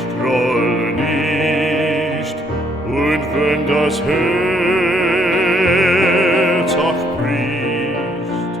nicht, groll nicht, und wenn das Herz auch bricht,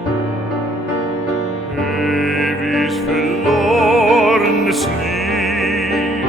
ewig verlorenes Lieb,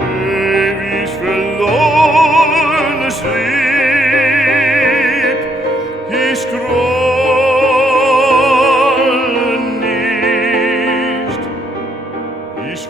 ewig verlorenes Lieb, ich groll, Ich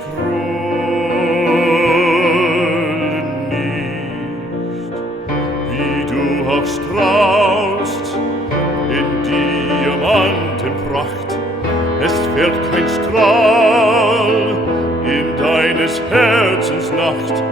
du auch in Diamantenpracht es fährt kein Strahl in deines Herzens Nacht.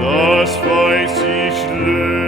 Das weiß ich längst.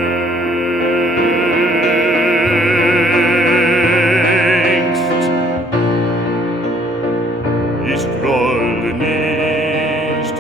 Ich groll nicht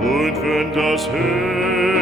und wenn das Herz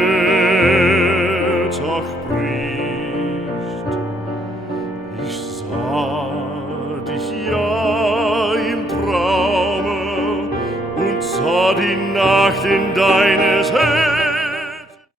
Die Nacht in deines Herz